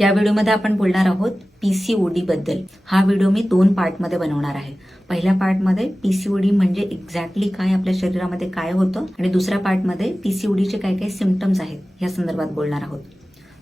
या व्हिडिओमध्ये आपण बोलणार आहोत पीसीओडी बद्दल. हा व्हिडिओ मी दोन पार्टमध्ये बनवणार आहे. पहिल्या पार्टमध्ये पीसीओडी म्हणजे एक्झॅक्टली काय आपल्या शरीरामध्ये काय होतं आणि दुसऱ्या पार्टमध्ये पीसीओडीचे काय काय सिमटम्स आहेत या संदर्भात बोलणार आहोत.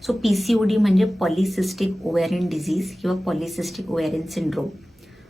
सो पीसीओडी म्हणजे पॉलिसिस्टिक ओव्हॅरिन डिझीज किंवा पॉलिसिस्टिक ओव्हॅरिन सिंड्रोम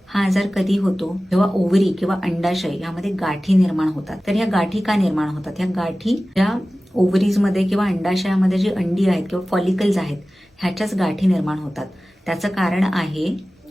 हा आजार कधी होतो? जेव्हा ओव्हरी किंवा अंडाशय यामध्ये गाठी निर्माण होतात. तर ह्या गाठी का निर्माण होतात? ह्या गाठी या ओव्हरीजमध्ये किंवा अंडाशयामध्ये जी अंडी आहेत किंवा फॉलिकल्स आहेत ह्याच्याच गाठी निर्माण होतात. त्याचं कारण आहे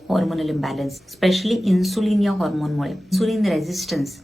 हॉर्मोनल इम्बॅलन्स स्पेशली इन्सुलिन या हॉर्मोनमुळे इन्सुलिन रेझिस्टन्स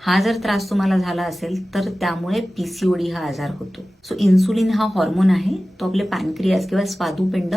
हा जर त्रास तुम्हाला झाला असेल तर त्यामुळे पीसीओडी हा आजार होतो. सो इन्सुलिन हा हॉर्मोन आहे तो आपले पॅनक्रियाज किंवा स्वादुपिंड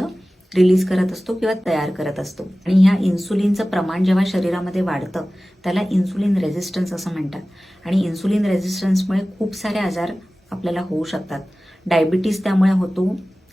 रिलीज करत असतो किंवा तयार करत असतो. आणि ह्या इन्सुलिनचं प्रमाण जेव्हा शरीरामध्ये वाढतं त्याला इन्सुलिन रेझिस्टन्स असं म्हणतात. आणि इन्सुलिन रेझिस्टन्समुळे खूप सारे आजार आपल्याला होऊ शकतात. डायबिटीस त्यामुळे होतो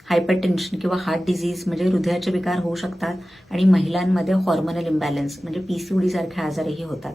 हायपरटेन्शन किंवा हार्ट डिझीज म्हणजे हृदयाचे विकार होऊ शकतात आणि महिलांमध्ये हॉर्मोनल इम्बॅलन्स म्हणजे पीसीओडी सारखे आजारही होतात.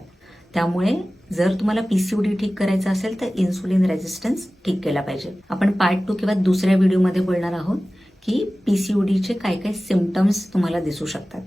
त्यामुळे जर तुम्हाला पीसीओडी ठीक करायचं असेल तर इन्सुलिन रेझिस्टन्स ठीक केला पाहिजे. आपण पार्ट टू किंवा दुसऱ्या व्हिडिओमध्ये बोलणार आहोत की पीसीओडीचे काय काय सिमटम्स तुम्हाला दिसू शकतात.